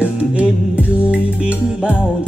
dần êm trôi biết bao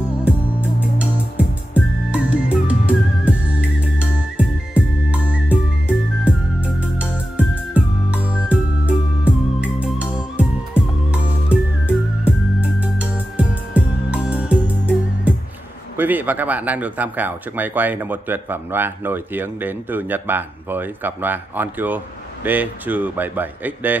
và các bạn đang được tham khảo chiếc máy quay là một tuyệt phẩm loa nổi tiếng đến từ Nhật Bản với cặp loa Onkyo D-77XD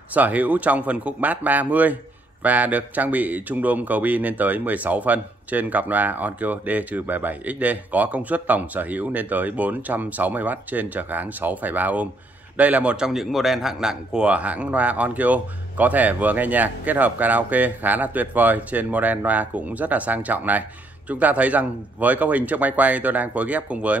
sở hữu trong phân khúc bass 30 và được trang bị trung đôm cầu bi lên tới 16 phân trên cặp loa Onkyo D-77XD có công suất tổng sở hữu lên tới 460W trên trở kháng 6,3 ohm. Đây là một trong những model hạng nặng của hãng loa Onkyo có thể vừa nghe nhạc kết hợp karaoke khá là tuyệt vời trên model loa cũng rất là sang trọng này. Chúng ta thấy rằng với cấu hình chiếc máy quay, tôi đang phối ghép cùng với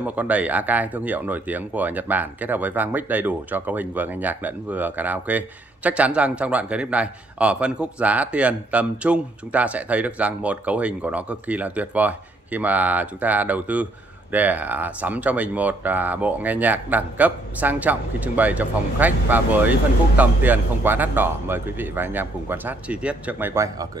một con đẩy Akai thương hiệu nổi tiếng của Nhật Bản, kết hợp với vang mic đầy đủ cho cấu hình vừa nghe nhạc lẫn vừa karaoke. Chắc chắn rằng trong đoạn clip này, ở phân khúc giá tiền tầm trung, chúng ta sẽ thấy được rằng một cấu hình của nó cực kỳ là tuyệt vời khi mà chúng ta đầu tư để à, sắm cho mình một à, bộ nghe nhạc đẳng cấp, sang trọng khi trưng bày cho phòng khách và với phân khúc tầm tiền không quá đắt đỏ, mời quý vị và anh em cùng quan sát chi tiết chiếc máy quay ở cự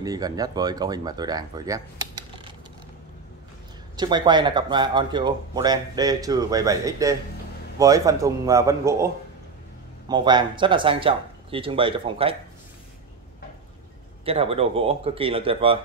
ly gần nhất với cấu hình mà tôi đang phối ghép. Chiếc máy quay là cặp loa Onkyo model D-77XD với phần thùng à, vân gỗ màu vàng rất là sang trọng khi trưng bày cho phòng khách. Kết hợp với đồ gỗ cực kỳ là tuyệt vời.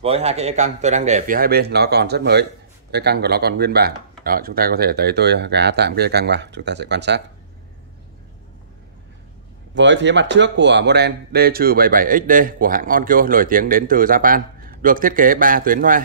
Với hai cái e căng tôi đang để phía hai bên nó còn rất mới. E căng của nó còn nguyên bản. Đó, chúng ta có thể thấy tôi gá tạm cái e căng vào, chúng ta sẽ quan sát. Với phía mặt trước của model D-77XD của hãng Onkyo nổi tiếng đến từ Japan, được thiết kế 3 tuyến loa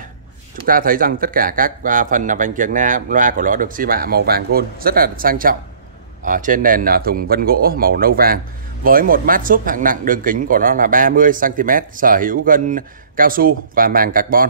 chúng ta thấy rằng tất cả các à, phần vành kiềng na loa của nó được xi mạ màu vàng gold rất là sang trọng ở trên nền à, thùng vân gỗ màu nâu vàng với một mát súp hạng nặng đường kính của nó là 30 cm sở hữu gân cao su và màng carbon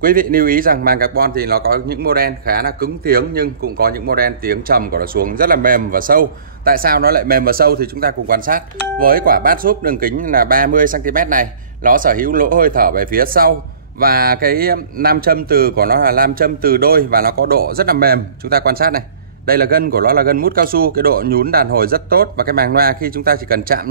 Quý vị lưu ý rằng màng carbon thì nó có những model khá là cứng tiếng nhưng cũng có những model tiếng trầm của nó xuống rất là mềm và sâu. Tại sao nó lại mềm và sâu thì chúng ta cùng quan sát. Với quả bát súp đường kính là 30 cm này, nó sở hữu lỗ hơi thở về phía sau và cái nam châm từ của nó là nam châm từ đôi và nó có độ rất là mềm. Chúng ta quan sát này. Đây là gân của nó là gân mút cao su. Cái độ nhún đàn hồi rất tốt. Và cái màng loa khi chúng ta chỉ cần chạm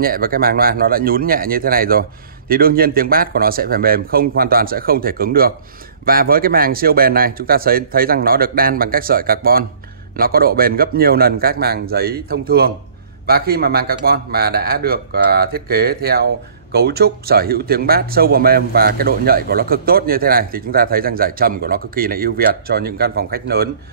nhẹ vào cái màng loa nó đã nhún nhẹ như thế này rồi. Thì đương nhiên tiếng bass của nó sẽ phải mềm không hoàn toàn sẽ không thể cứng được. Và với cái màng siêu bền này chúng ta thấy thấy rằng nó được đan bằng các sợi carbon. Nó có độ bền gấp nhiều lần các màng giấy thông thường. Và khi mà màng carbon mà đã được uh, thiết kế theo cấu trúc sở hữu tiếng bát sâu và mềm và cái độ nhạy của nó cực tốt như thế này thì chúng ta thấy rằng giải trầm của nó cực kỳ là ưu việt cho những căn phòng khách lớn.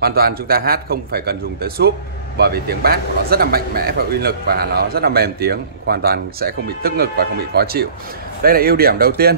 Hoàn toàn chúng ta hát không phải cần dùng tới súp bởi vì tiếng bát của nó rất là mạnh mẽ và uy lực và nó rất là mềm tiếng hoàn toàn sẽ không bị tức ngực và không bị khó chịu. Đây là ưu điểm đầu tiên.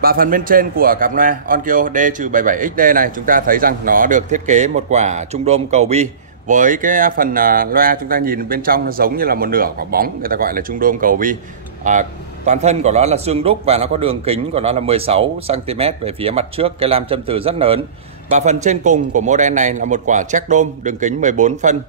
Và phần bên trên của cặp loa Onkyo D-77XD này chúng ta thấy rằng nó được thiết kế một quả trung đôm cầu bi. Với cái phần à, loa chúng ta nhìn bên trong nó giống như là một nửa quả bóng người ta gọi là trung đôm cầu bi. À, toàn thân của nó là xương đúc và nó có đường kính của nó là 16 cm về phía mặt trước. Cái lam châm từ rất lớn. Và phần trên cùng của model này là một quả check đôm đường kính 14 phân.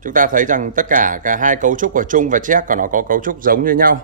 Chúng ta thấy rằng tất cả cả hai cấu trúc của chung và check của nó có cấu trúc giống như nhau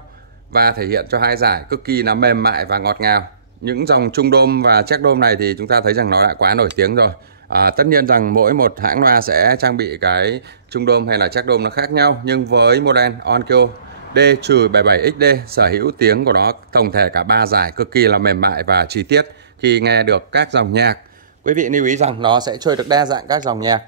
và thể hiện cho hai giải cực kỳ là mềm mại và ngọt ngào. Những dòng trung đôm và check đôm này thì chúng ta thấy rằng nó đã quá nổi tiếng rồi. À, tất nhiên rằng mỗi một hãng loa sẽ trang bị cái trung đôm hay là chắc đôm nó khác nhau nhưng với model Onkyo D-77XD sở hữu tiếng của nó tổng thể cả ba giải cực kỳ là mềm mại và chi tiết khi nghe được các dòng nhạc. Quý vị lưu ý rằng nó sẽ chơi được đa dạng các dòng nhạc.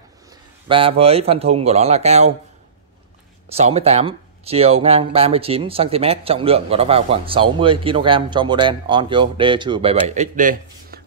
Và với phần thùng của nó là cao 68, chiều ngang 39 cm, trọng lượng của nó vào khoảng 60 kg cho model Onkyo D-77XD.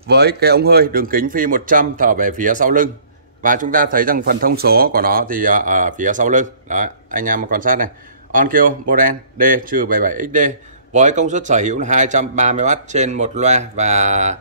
Với cái ống hơi đường kính phi 100 thở về phía sau lưng. Và chúng ta thấy rằng phần thông số của nó thì ở phía sau lưng. Đó, anh em quan sát này. Onkyo model D-77XD với công suất sở hữu là 230W trên một loa và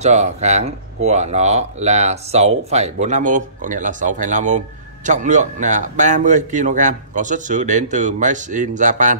trở kháng của nó là 6,45 ohm, có nghĩa là 6,5 ohm. Trọng lượng là 30 kg, có xuất xứ đến từ Made in Japan.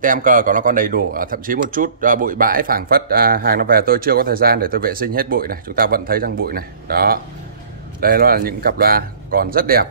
Tem cờ của nó còn đầy đủ, à, thậm chí một chút à, bụi bãi phảng phất à, hàng nó về tôi chưa có thời gian để tôi vệ sinh hết bụi này. Chúng ta vẫn thấy rằng bụi này. Đó. Đây nó là những cặp loa còn rất đẹp,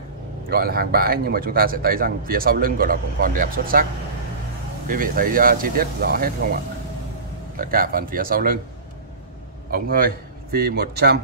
gọi là hàng bãi, nhưng mà chúng ta sẽ thấy rằng phía sau lưng của nó cũng còn đẹp xuất sắc. Quý vị thấy à, chi tiết rõ hết không ạ? Tất cả phần phía sau lưng. Ống hơi, phi 100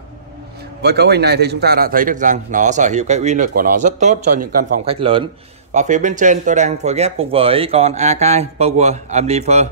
với cấu hình này thì chúng ta đã thấy được rằng nó sở hữu cái uy lực của nó rất tốt cho những căn phòng khách lớn. Và phía bên trên tôi đang phối ghép cùng với con Akai Power Amplifier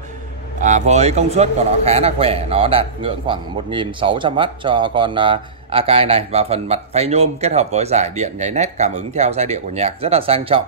à, với công suất của nó khá là khỏe, nó đạt ngưỡng khoảng 1600W cho con à, Akai này và phần mặt phay nhôm kết hợp với giải điện nháy nét cảm ứng theo giai điệu của nhạc rất là sang trọng.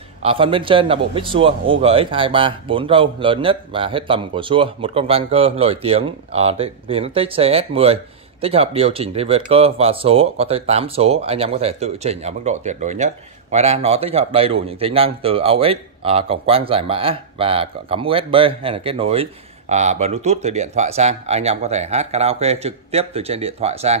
Ở phần bên trên là bộ mic xua OGX23 4 râu lớn nhất và hết tầm của xua, một con vang cơ nổi tiếng ở uh, thì nó tích CS10 tích hợp điều chỉnh reverb cơ và số có tới 8 số anh em có thể tự chỉnh ở mức độ tuyệt đối nhất ngoài ra nó tích hợp đầy đủ những tính năng từ AUX à, cổng quang giải mã và cắm USB hay là kết nối à, Bluetooth từ điện thoại sang. Anh em có thể hát karaoke trực tiếp từ trên điện thoại sang.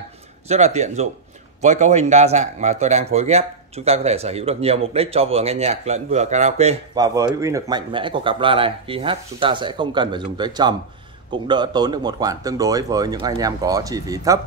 Rất là tiện dụng. Với cấu hình đa dạng mà tôi đang phối ghép chúng ta có thể sở hữu được nhiều mục đích cho vừa nghe nhạc lẫn vừa karaoke. Và với uy lực mạnh mẽ của cặp loa này khi hát chúng ta sẽ không cần phải dùng tới trầm cũng đỡ tốn được một khoản tương đối với những anh em có chi phí thấp.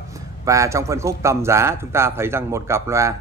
Và trong phân khúc tầm giá chúng ta thấy rằng một cặp loa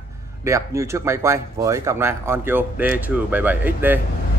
đẹp như trước máy quay với cặp loa Onkyo D-77XD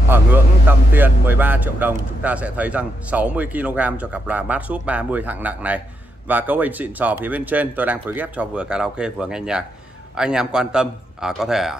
ở ngưỡng tầm tiền 13 triệu đồng chúng ta sẽ thấy rằng 60 kg cho cặp loa Bass Sub 30 hạng nặng này. Và cấu hình xịn sò phía bên trên tôi đang phối ghép cho vừa karaoke vừa nghe nhạc. Anh em quan tâm à, có thể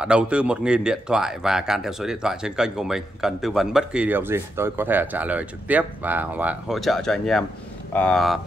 À, đầu tư 1.000 điện thoại và can theo số điện thoại trên kênh của mình. Cần tư vấn bất kỳ điều gì tôi có thể trả lời trực tiếp và, và hỗ trợ cho anh em. À,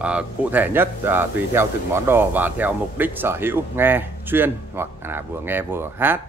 à, cụ thể nhất à, tùy theo từng món đồ và theo mục đích sở hữu nghe chuyên hoặc là vừa nghe vừa hát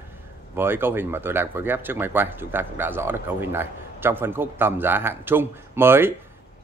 với cấu hình mà tôi đang phối ghép trước máy quay, chúng ta cũng đã rõ được cấu hình này. Trong phân khúc tầm giá hạng trung mới,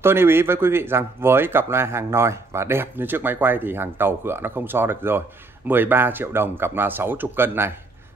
tôi lưu ý với quý vị rằng với cặp loa hàng nòi và đẹp như chiếc máy quay thì hàng tàu cửa nó không so được rồi. 13 triệu đồng cặp loa 60 cân này.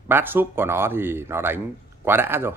Bát súp của nó thì nó đánh quá đã rồi.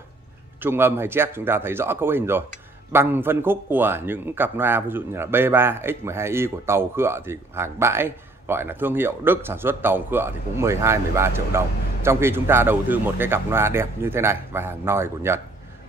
Trung âm hay check chúng ta thấy rõ cấu hình rồi. Bằng phân khúc của những cặp loa ví dụ như là B3 X12i của tàu khựa thì hàng bãi gọi là thương hiệu Đức sản xuất tàu khựa thì cũng 12 13 triệu đồng trong khi chúng ta đầu tư một cái cặp loa đẹp như thế này và hàng nòi của Nhật,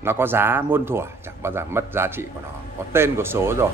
nó có giá muôn thuở chẳng bao giờ mất giá trị của nó. Có tên của số rồi.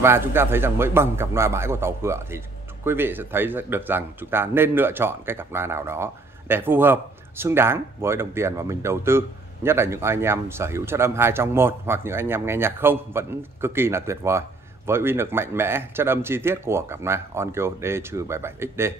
Và chúng ta thấy rằng mới bằng cặp loa bãi của tàu cựa thì quý vị sẽ thấy được rằng chúng ta nên lựa chọn cái cặp loa nào đó để phù hợp, xứng đáng với đồng tiền mà mình đầu tư. Nhất là những anh em sở hữu chất âm hai trong một hoặc những anh em nghe nhạc không vẫn cực kỳ là tuyệt vời. Với uy lực mạnh mẽ, chất âm chi tiết của cặp loa Onkyo D-77XD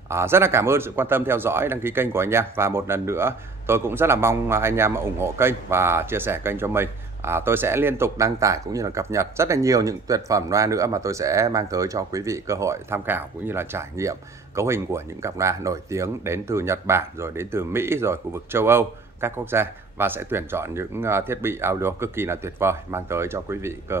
à, rất là cảm ơn sự quan tâm theo dõi đăng ký kênh của anh em và một lần nữa tôi cũng rất là mong anh em ủng hộ kênh và chia sẻ kênh cho mình. À, tôi sẽ liên tục đăng tải cũng như là cập nhật rất là nhiều những tuyệt phẩm loa nữa mà tôi sẽ mang tới cho quý vị cơ hội tham khảo cũng như là trải nghiệm cấu hình của những cặp loa nổi tiếng đến từ Nhật Bản rồi đến từ Mỹ rồi khu vực châu Âu các quốc gia và sẽ tuyển chọn những ờ, thiết bị audio cực kỳ là tuyệt vời mang tới cho quý vị cơ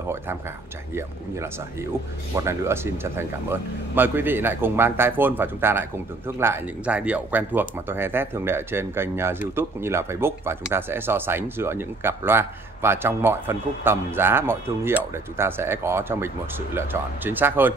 hội tham khảo trải nghiệm cũng như là sở hữu. Một lần nữa xin chân thành cảm ơn. Mời quý vị lại cùng mang tai phone và chúng ta lại cùng thưởng thức lại những giai điệu quen thuộc mà tôi hay test thường lệ trên kênh ờ, youtube cũng như là facebook và chúng ta sẽ so sánh giữa những cặp loa. Và trong mọi phân khúc tầm giá mọi thương hiệu để chúng ta sẽ có cho mình một sự lựa chọn chính xác hơn.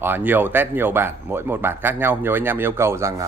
À, nhiều test nhiều bản mỗi một bản khác nhau. Nhiều anh em yêu cầu rằng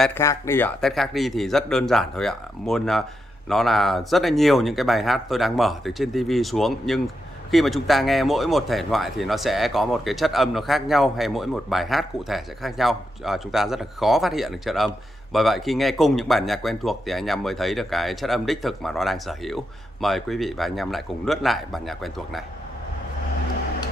test khác đi ạ. Test khác đi thì rất đơn giản thôi ạ. Môn ờ, nó là rất là nhiều những cái bài hát tôi đang mở từ trên tivi xuống. Nhưng khi mà chúng ta nghe mỗi một thể loại thì nó sẽ có một cái chất âm nó khác nhau hay mỗi một bài hát cụ thể sẽ khác nhau. À, chúng ta rất là khó phát hiện được chất âm. Bởi vậy khi nghe cùng những bản nhạc quen thuộc thì anh em mới thấy được cái chất âm đích thực mà nó đang sở hữu. Mời quý vị và anh em lại cùng lướt lại bản nhạc quen thuộc này.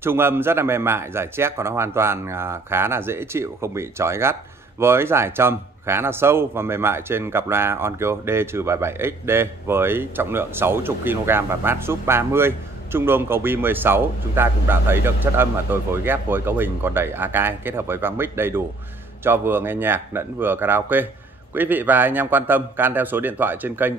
Trung âm rất là mềm mại, giải chép của nó hoàn toàn à, khá là dễ chịu, không bị trói gắt. Với giải trầm khá là sâu và mềm mại trên cặp loa Onkyo D-77XD với trọng lượng 60 kg và bass sub 30 trung đôm cầu bi 16 chúng ta cũng đã thấy được chất âm mà tôi phối ghép với cấu hình còn đẩy Akai kết hợp với vang mic đầy đủ cho vừa nghe nhạc lẫn vừa karaoke Quý vị và anh em quan tâm can theo số điện thoại trên kênh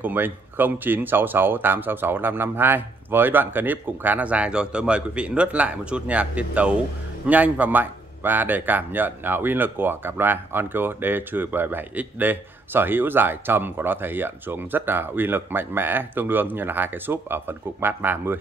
của mình 0966 866 552 với đoạn clip cũng khá là dài rồi tôi mời quý vị lướt lại một chút nhạc tiết tấu nhanh và mạnh và để cảm nhận uh, uy lực của cặp loa Onkyo D-17XD sở hữu giải trầm của nó thể hiện xuống rất là uy lực mạnh mẽ tương đương như là hai cái súp ở phần cục bass 30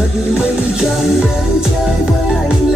giật mình trăng đến chơi với anh